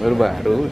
Baru baru.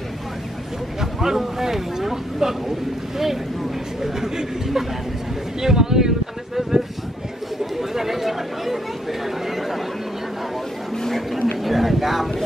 Iya mau yang tenis tenis.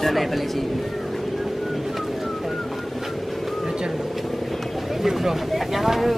Ra này phải lấy gì?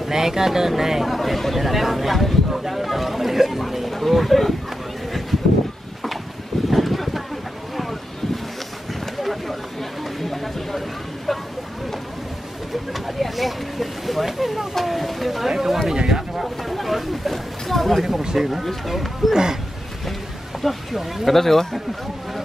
Này có đơn này, để tôi làm này. Kata siapa?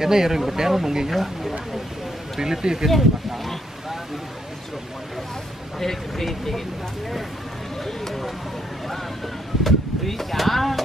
Kena ya ring bertemu mungkin ya. Relatif kan. Berikan.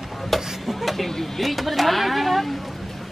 Yang juli berdua lagi kan.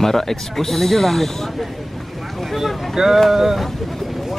Marah ekspos. ini aja lah nih ke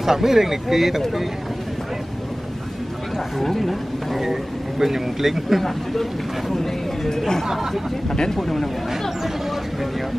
sampai yang niki tapi bên những link đến phụ đâu nào bên nhiều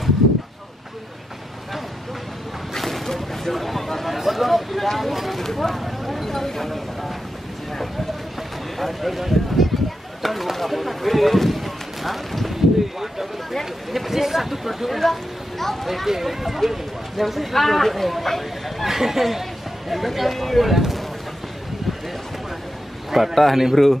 Patah nih bro.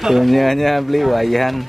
Punyanya beli. Wayan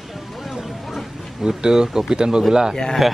Butuh kopi tanpa gula. Ya,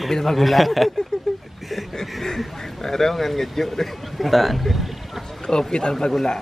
kopi tanpa gula. Ada ngan ngejuk deh. Tak. Kopi tanpa gula.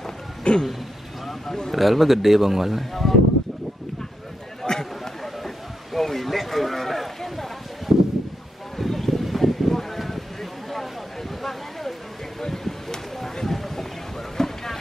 Padahal mah gede bang Wal.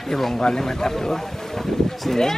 Ini bongkalnya mantap tuh. Sini.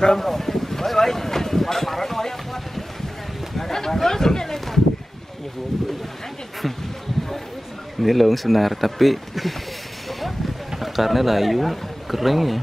Kom. Ini laung senar tapi akarnya layu kering ya.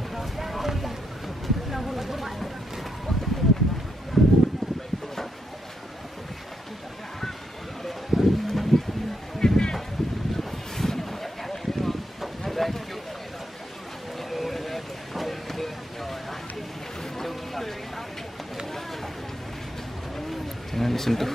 Nên xin tôi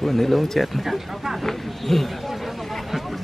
Ui, nước luôn chết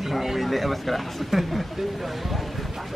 Ngồi lẹ mà cả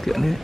Tiện đấy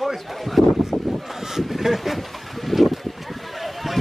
Ôi.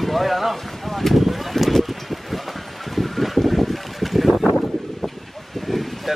Rồi à không?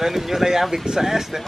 Ini ninyo na yabig di?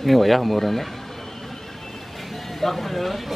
Ini murah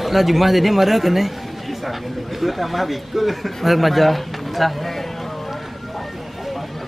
Nah jumah jadi marah kan nih. Itu sama bikul. Marah maja. Sah.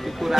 Bikul.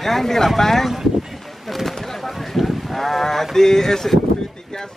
Yang di lapang. Ah, di SMP 3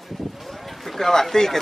Sukawati ke.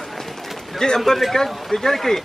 Jadi ampun dekat, dia jadi ke.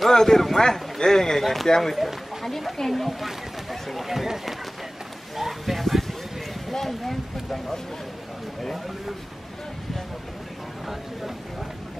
Oh, di rumah. Ya, ya, ya, siang itu. Ada kayaknya.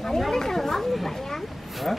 Ada dalam Pak ya? Hah?